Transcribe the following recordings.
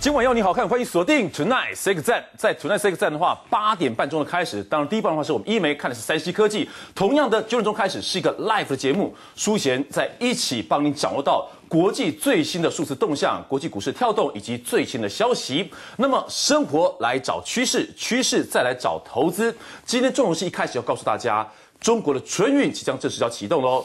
今晚要你好看，欢迎锁定 Tonight Six 站。在 Tonight Six 站的话，八点半钟的开始。当然，第一半的话是我们一梅看的是三 C 科技。同样的，九点钟开始是一个 live 的节目，舒贤在一起帮您掌握到国际最新的数字动向、国际股市跳动以及最新的消息。那么，生活来找趋势，趋势再来找投资。今天重头戏一开始要告诉大家。中国的春运即将正式要启动喽！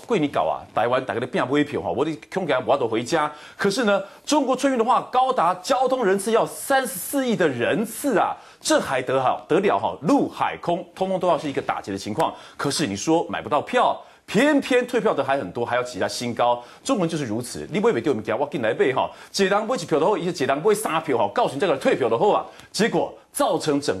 贵你搞啊，台湾大概的变不会票哈，我的空给我要回家。可是呢，中国春运的话，高达交通人次要三十四亿的人次啊，这还得好得了哈？陆海空通通都要是一个打劫的情况。可是你说买不到票。偏偏退票的还很多，还要起下新高。中文就是如此，你不会给我们讲，我进来背哈。解单不会起票的话，一些解单不会杀票哈。告诉你这个退票的后啊，结果造成整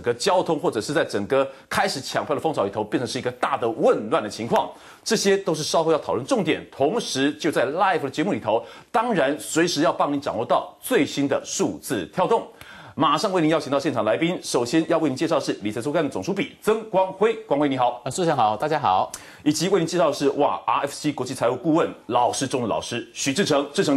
个交通或者是在整个开始抢票的风潮里头，变成是一个大的混乱的情况。这些都是稍后要讨论重点。同时就在 live 的节目里头，当然随时要帮你掌握到最新的数字跳动。马上为您邀请到现场来宾，首先要为您介绍是理财周刊的总书笔曾光辉，光辉你好，啊，主持人好，大家好，以及为您介绍的是哇，RFC 国际财务顾问老师中的老师许志成，志成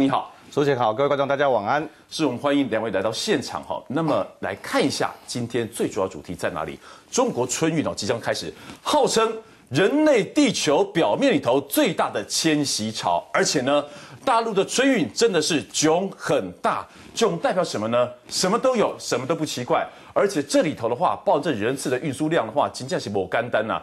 你好，主持人好，各位观众大家晚安，是我们欢迎两位来到现场哈，那么来看一下今天最主要主题在哪里？中国春运哦即将开始，号称人类地球表面里头最大的迁徙潮，而且呢。大陆的春运真的是囧很大，囧代表什么呢？什么都有，什么都不奇怪。而且这里头的话，报这人次的运输量的话，仅仅是不干单呐。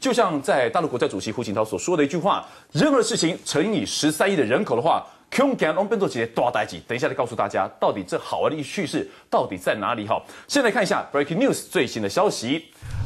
就像在大陆国家主席胡锦涛所说的一句话：任何事情乘以十三亿的人口的话，空间龙变做几多大几？等一下再告诉大家，到底这好玩的一趣事到底在哪里？哈，先来看一下 Breaking News 最新的消息。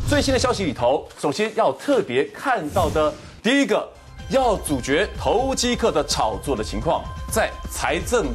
最新的消息里头，首先要特别看到的第一个。要阻绝投机客的炒作的情况，在财政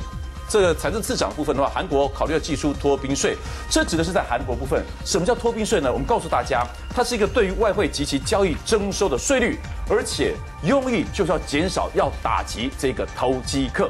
这个财政次长部分的话，韩国考虑要寄出脱兵税，这指的是在韩国部分。什么叫脱兵税呢？我们告诉大家，它是一个对于外汇及其交易征收的税率，而且用意就是要减少、要打击这个投机客。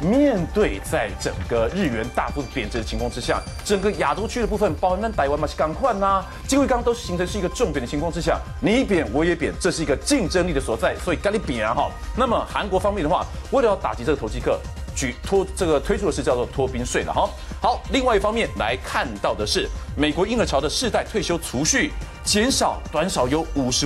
面对在整个日元大幅贬值的情况之下，整个亚洲区的部分，包含台湾嘛是港换呐，金汇钢都是形成是一个重贬的情况之下，你贬我也贬，这是一个竞争力的所在，所以赶紧贬啊哈。那么韩国方面的话，为了要打击这个投机客，举脱这个推出的是叫做脱兵税了哈。好，另外一方面来看到的是，美国婴儿潮的世代退休储蓄减少，短少有五十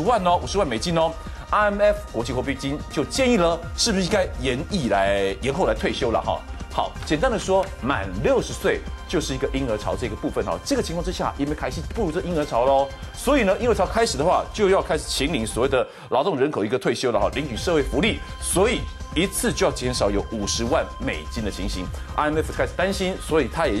万哦，五十万美金哦。IMF 国际货币基金就建议了，是不是应该延役来延后来退休了哈？好，简单的说，满六十岁就是一个婴儿潮这个部分哈。这个情况之下，因为开始步入这婴儿潮喽，所以呢，婴儿潮开始的话，就要开始请领所谓的劳动人口一个退休了哈，领取社会福利，所以一次就要减少有五十万美金的情形。IMF 开始担心，所以他也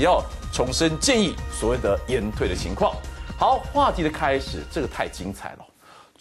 要重申建议所谓的延退的情况。好，话题的开始，这个太精彩了。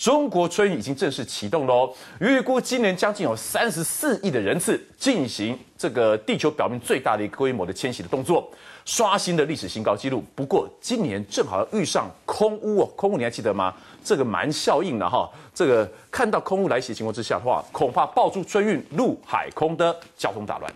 中国春运已经正式启动喽，预估今年将近有三十四亿的人次进行这个地球表面最大的一个规模的迁徙的动作，刷新的历史新高纪录。不过今年正好遇上空污哦，空污你还记得吗？这个蛮效应的哈，这个看到空污来袭情况之下的话，恐怕爆出春运陆海空的交通大乱。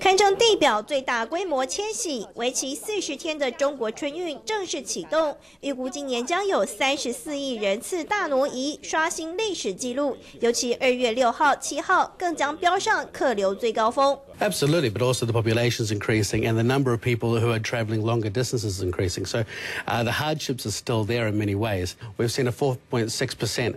堪称地表最大规模迁徙，为期四十天的中国春运正式启动，预估今年将有三十四亿人次大挪移，刷新历史纪录。尤其二月六号、七号更将飙上客流最高峰。Absolutely, but also the population is increasing and the number of people who are traveling longer distances is increasing. So uh, the hardships are still there in many ways. We've seen a 4.6%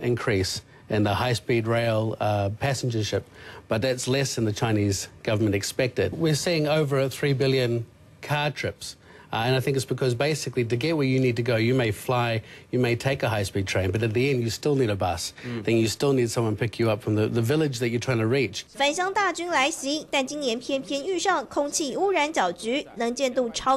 increase in the high-speed rail uh, passenger ship, but that's less than the Chinese government expected. We're seeing over 3 billion car trips uh, and I think it's because basically to get where you need to go, you may fly, you may take a high-speed train, but at the end you still need a bus. Mm. Then you still need someone pick you up from the, the village that you're trying to reach. 返乡大军来袭，但今年偏偏遇上空气污染搅局，能见度超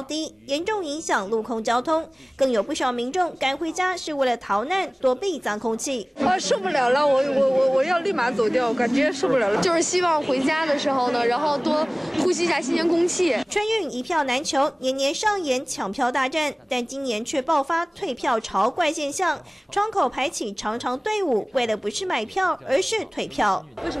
低，严重影响陆空交通。更有不少民众赶回家是为了逃难，躲避脏空气。啊，受不了了，我我我我要立马走掉，感觉受不了了。就是希望回家的时候呢，然后多呼吸一下新鲜空气。春运一票难求，年年上演。抢票大战，但今年却爆发退票潮怪现象，窗口排起长长队伍，为的不是买票，而是退票。为什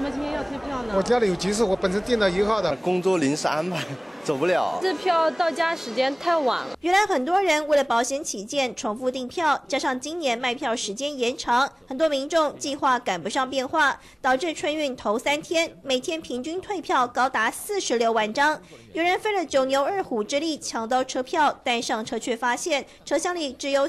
么今天要退票呢？我家里有急事，我本身订了一号的，工作临时安排。走不了。这票到家时间太晚了。原来很多人为了保险起见重复订票，加上今年卖票时间延长，很多民众计划赶不上变化，导致春运头三天每天平均退票高达四十六万张。有人费了九牛二虎之力抢到车票，但上车却发现车厢里只有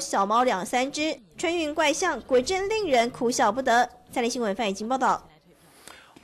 小猫两三只。春运怪象果真令人哭笑不得。三立新闻范已经报道。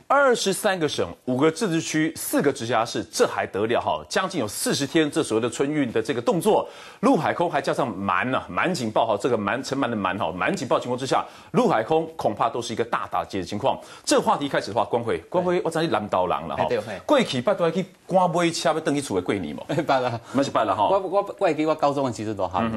二十三个省、五个自治区、四个直辖市，这还得了哈？将近有四十天，这所谓的春运的这个动作，陆海空还加上蛮呢，蛮警报哈，这个蛮城满的蛮哈，蛮警报情况之下，陆海空恐怕都是一个大打击的情况。这个话题开始的话，光辉，光辉，我知你蓝刀郎了哈。过去拜托去赶买车要登去厝的过年嘛？拜了，那是拜了哈。我我我会记我高中的时阵都好的。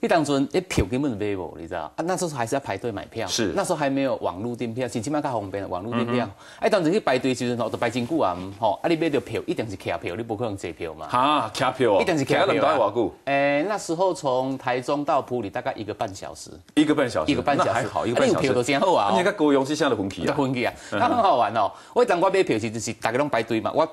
一当阵，一票根本就买无，你知道？啊，那时候还是要排队买票。是。那时候还没有网络订票，前起码较方便网络订票。哎，当时去排队时阵吼，都排真久啊，吼！啊，你买到票一定是卡票，你不可能坐票嘛。哈，卡票。一定是卡票。卡多久？诶，那时候从台中到埔里大概一个半小时。一个半小时。一个半小时。还好，一个半小时。票都真好啊。你看高雄是现在的分期啊。分期啊，它很好玩哦。我当我买票时就是大家拢排队嘛，我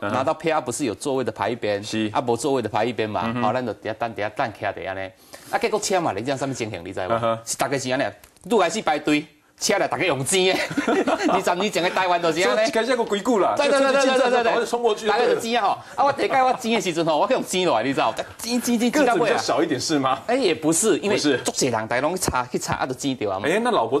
拿到票不是有座位的排一边，是啊，无座位的排一边嘛。好，咱就底下等，底下等，卡底下呢。啊，结果车嘛，你这样上面情形，你知无？是大概是安尼，拄开始排队，车来大家用钱的。二十年前的台湾就是安尼。开始个鬼故啦。对对对对对对对。冲过去。大概就钱吼，啊，我第盖我钱的时阵吼，我可以用钱来，你知道？钱钱钱钱。个子比较小一点是吗？哎，也不是，因为是足济人，大家拢去查去查，啊，就钱掉啊嘛。哎，那老婆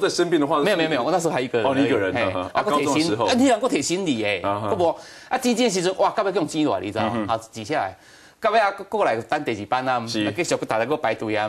在身边的话，没有没有没有，我那时候还一个人。哦，你一个人。啊，我贴心，啊，你让我贴心你诶，不不，啊，钱钱的时阵，哇，到尾用钱来，你知道？好，挤下来，到尾啊，过来等第二班啊，继续大家个排队啊。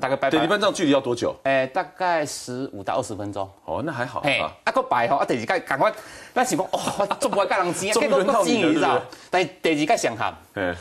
大概排第二班这样距离要多久？诶，大概十五到二十分钟。哦，那还好。嘿，啊个排吼，啊第二届赶快，那是讲哦，做不该人钱，结果都钱你知道？但是第二届上下，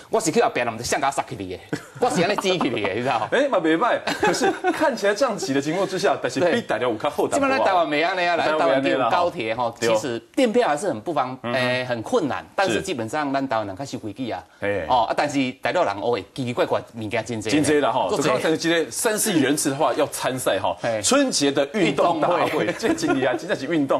我是去后边，人就向家杀去你的，我是安尼挤起你的，你知道？哎，嘛袂歹，可是看起来这样挤的情况之下，但是比大家有较后。基本上台湾没安尼啊，来台湾有高铁哈，其实订票还是很不方，诶，很困难。但是基本上咱台湾人开始规矩啊，哦啊，但是大陆人哦，奇奇怪怪物件真多。真多啦哈，就刚才今天三四亿人次的话要参赛哈，春节的运动大会，这经理啊，真的是运动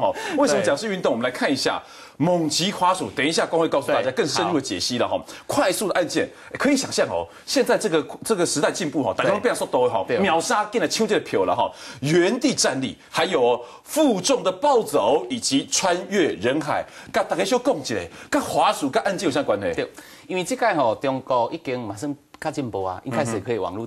哦。为什么讲是运动？我们来看一下。猛击滑鼠，等一下光会告诉大家更深入的解析了哈。快速的按键，可以想象哦，现在这个这个时代进步哈，大家不要说都好，秒杀变得秋这的票了哈。原地站立，还有负重的暴走，以及穿越人海，跟大家说共起来，跟滑鼠跟按键有相关的。对，因为这个吼，中国已经马上。较进步啊，一开始可以网络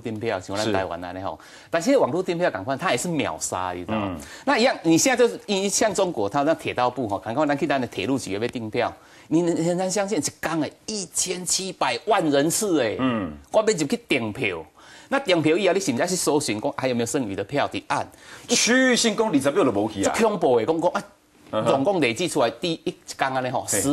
订票，像咱台湾那里吼。但现在网络订票赶快，它也是秒杀，你知道吗？那一样，你现在就是因像中国，它那铁道部吼，赶快咱去咱的铁路局要订票，你很难相信，一刚诶一千七百万人次诶，嗯，我要就去订票。那订票以后，你现在是搜寻讲还有没有剩余的票的按区域性公里十秒都无去啊，就恐怖诶，讲讲啊，总共累计出来第一刚刚咧吼十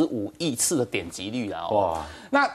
五亿次的点击率啊，哇，那。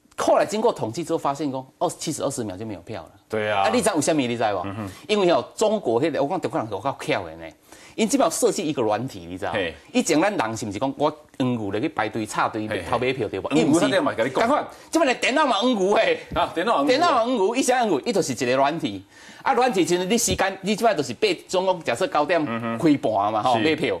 后来经过统计之后，发现讲二七十二十秒就没有票了。对啊，啊，你知为什么？你知不？因为哦，中国迄个我讲中国人有够巧的呢。因这边设计一个软体，你知道？以前咱人是不是讲我黄牛来去排队插队偷买票对不？黄牛他点嘛？跟你讲，这边的电脑嘛黄牛诶。啊，电脑。电脑黄牛，一些黄牛，伊就是一个软体。啊，软体就是你时间，你这边就是八，总共假设九点开盘嘛吼，买票。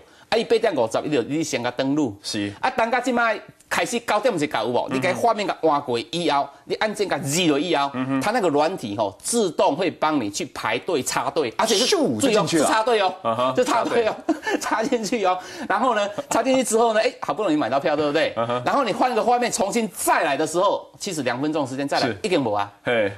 啊，伊八点五十，伊就你先甲登录。是。啊，等甲即摆。开始九点是搞有无？你给画面给换过以后，你按键给 Z 了以后，它那个软体吼自动会帮你去排队插队，而且是最进去插队哦，就插队哦，插进去哦。然后呢，插进去之后呢，哎，好不容易买到票，对不对？然后你换个画面重新再来的时候，其实两分钟时间再来一点无啊。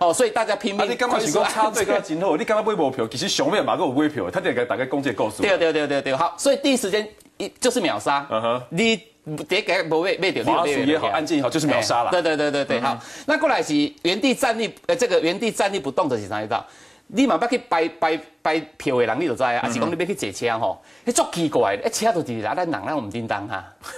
哦，所以大家拼命。你刚刚是讲插队跟今后，你刚刚买无票，其实上面马个有买票，他就给大概公这告诉。对对对对对，好，所以第一时间一就是秒杀。你。第一个不被被掉，滑鼠也好，安静也好，就是秒杀了。对对对对对，好。那过来是原地站立，呃，这个原地站立不动的是哪一道？你嘛要去摆摆摆票的人，你就知啊。还是讲你要去坐车吼？迄足奇怪，一车就是咱咱人咱唔叮当哈。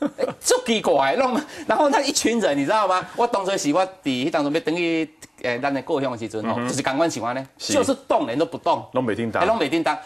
足奇怪，弄然后那一群人，你知道吗？我当初是我第一当中要等于诶，咱的故乡的时阵吼，就是刚刚情况呢，就是动人都不动，拢没叮当，拢没叮当。